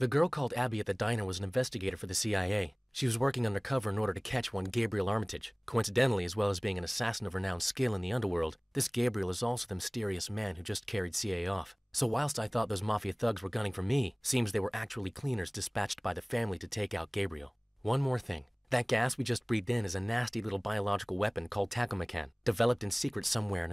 The girl called Abby at the diner was an investigator for the CIA. She was working undercover in order to catch one Gabriel Armitage. Coincidentally, as well as being an assassin of renowned skill in the underworld, this Gabriel is also the mysterious man who just carried CA off. So whilst I thought those mafia thugs were gunning for me, seems they were actually cleaners dispatched by the family to take out Gabriel. One more thing. That gas we just breathed in is a nasty little biological weapon called tachomecan, developed in secret somewhere in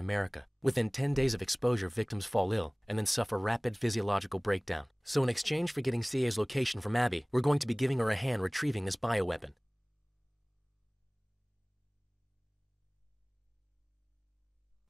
America. Within 10 days of exposure, victims fall ill and then suffer rapid physiological breakdown. So in exchange for getting CA's location from Abby, we're going to be giving her a hand retrieving this bioweapon.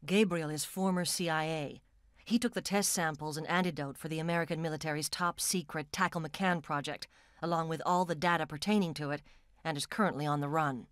Gabriel is former CIA. He took the test samples and antidote for the American military's top secret Tackle McCann project, along with all the data pertaining to it, and is currently on the run.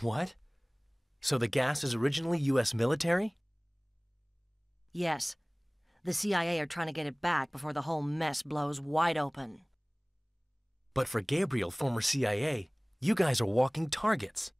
What? So the gas is originally U.S. military? Yes. The CIA are trying to get it back before the whole mess blows wide open. But for Gabriel, former CIA, you guys are walking targets.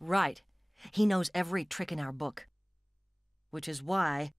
Right. He knows every trick in our book. Which is why,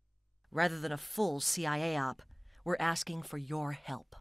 rather than a full CIA op, we're asking for your help.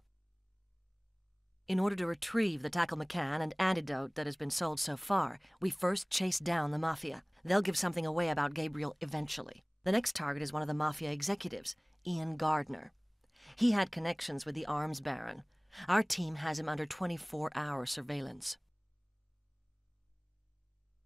In order to retrieve the Tackle-McCann and antidote that has been sold so far, we first chase down the Mafia. They'll give something away about Gabriel eventually. The next target is one of the Mafia executives, Ian Gardner. He had connections with the arms baron. Our team has him under 24-hour surveillance.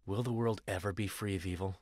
Will the world ever be free of evil?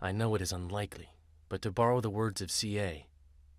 I know it is unlikely, but to borrow the words of CA,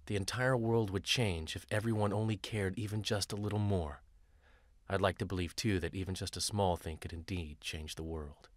the entire world would change if everyone only cared even just a little more. I'd like to believe, too, that even just a small thing could indeed change the world.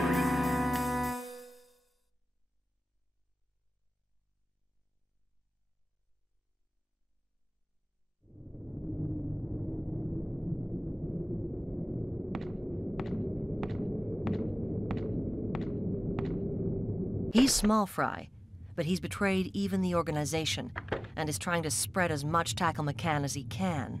He's small fry, but he's betrayed even the organization and is trying to spread as much Tackle-McCann as he can.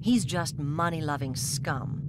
He's just money-loving scum.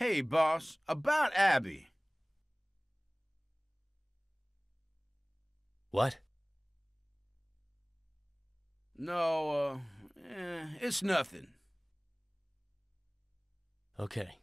Hey, boss, about Abby. What? No, uh, eh, it's nothing. Okay.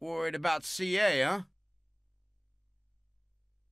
Worried about CA, huh?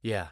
Yeah.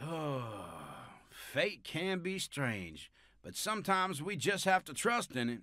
Oh, fate can be strange, but sometimes we just have to trust in it.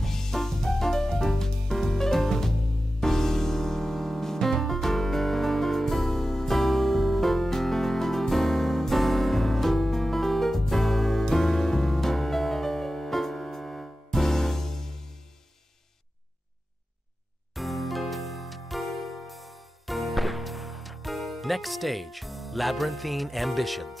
Next stage Labyrinthine Ambitions.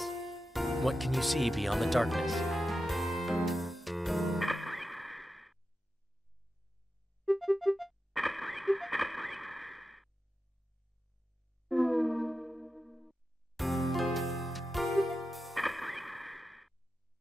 What can you see beyond the darkness?